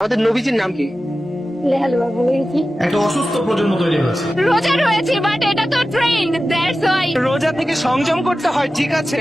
আমাদের নবীজির নাম কি? লেহালুয়া বলে গেছি একটা অসুস্থ প্রজন্ম তৈরি হয়েছে। রোজা রয়েছে বাট এটা তো ট্রেন্ড দ্যাটস ওয়াই রোজা থেকে সংযম করতে হয় ঠিক আছে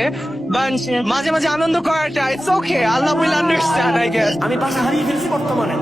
মাঝে মাঝে আনন্দ করাটা it's okay Allah will understand I guess আমি ভাষা হারিয়ে ফেলছি বর্তমানে।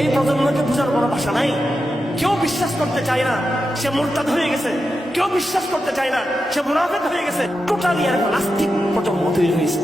এই প্রজন্মকে বোঝার কোনো ভাষা নাই। কেউ বিশ্বাস করতে চায় না সে মুরতাদ হয়ে গেছে। কেউ বিশ্বাস করতে চায় না সে মুনাফেক হয়ে গেছে। টোটালি আর নাস্তিক প্রজন্ম তৈরি হয়েছে।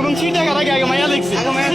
এবং চিন্তা আগে আগে মায়া দেখছি। আগে মায়া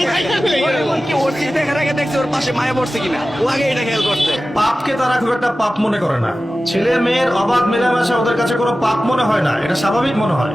কি ওর চিন্তা আগে দেখছে ওর পাশে মায়া পড়ছে কিনা? ও আগে এটা খেয়াল করছে। পাপকে তারা খুব একটা পাপ মনে করে না। ছেলে মেয়ের অবাধ মেলামেশা ওদের কাছে কোনো পাপ মনে হয় না। এটা স্বাভাবিক মনে হয়।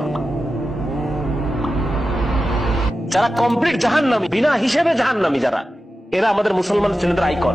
যারা কমপ্লিট জাহান্নামী বিনা হিসেবে জাহান্নামী যারা এরা আমাদের মুসলমান ছেলেদের আইকন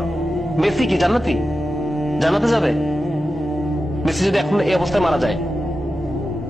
মেসি কি জান্নাতি? জানাতে যাবে? মেসি যদি এখন এই অবস্থায় মারা যায়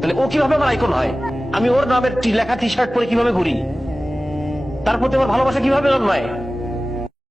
তাহলে ও কীভাবে আমার আইকন হয়? আমি ওর নামের টি- লেখা টি শার্ট পরে কীভাবে ঘুরি? তার প্রতি আমার ভালোবাসা কীভাবে জন্মায়?